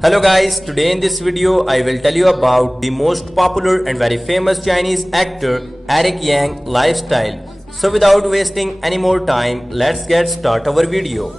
Hello guys, today in this video I will tell you about the most popular and very famous Chinese actor Eric Yang lifestyle. So without wasting any more time, let's get start our video.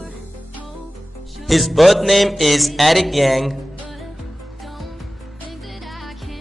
His birth name is Eric Yang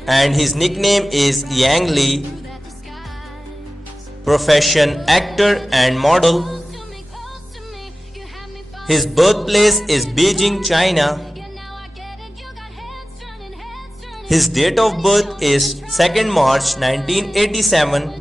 and his nickname is Yang Le. Profession actor and model. His birthplace is Beijing, China. His date of birth is 2nd March 1987.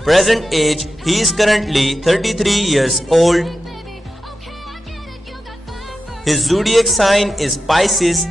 Present age he is currently 33 years old. His zodiac sign is Pisces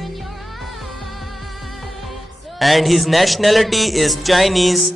and his nationality is Chinese.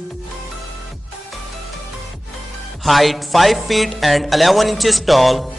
Height 5 feet and 11 inches tall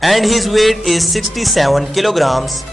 and his weight is 67 kilograms.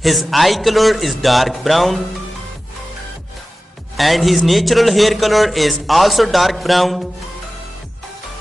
His eye color is dark brown and his natural hair color is also dark brown.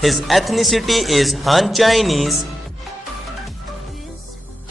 His ethnicity is Han Chinese.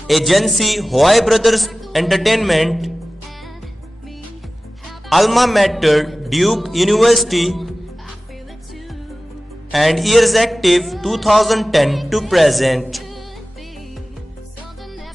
Agency Huayi Brothers Entertainment Alma Mater Duke University and years active 2010 to present.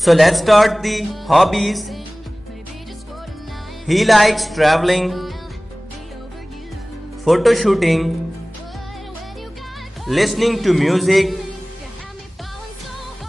So let's start the hobbies. He likes traveling, photo shooting, listening to music.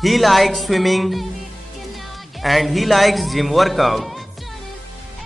He likes swimming and he likes gym workout.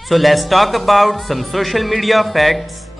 So let's talk about some social media facts.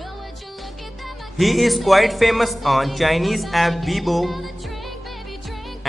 He is quite famous on Chinese app Weibo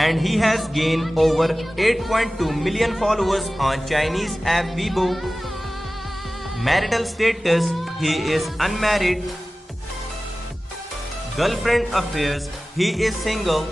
and he has gained over 8.2 million followers on Chinese app Weibo. Marital status he is unmarried. Girlfriend affairs he is single.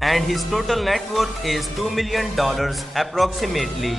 And his total net worth is $2 million approximately.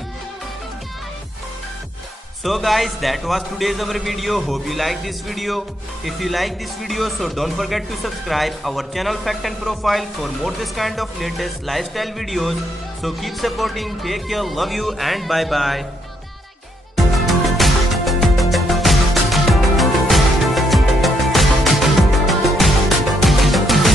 So guys that was today's our video. Hope you like this video. If you like this video so don't forget to subscribe our channel fact and profile for more this kind of latest lifestyle videos. So keep supporting. Take care. Love you and bye bye.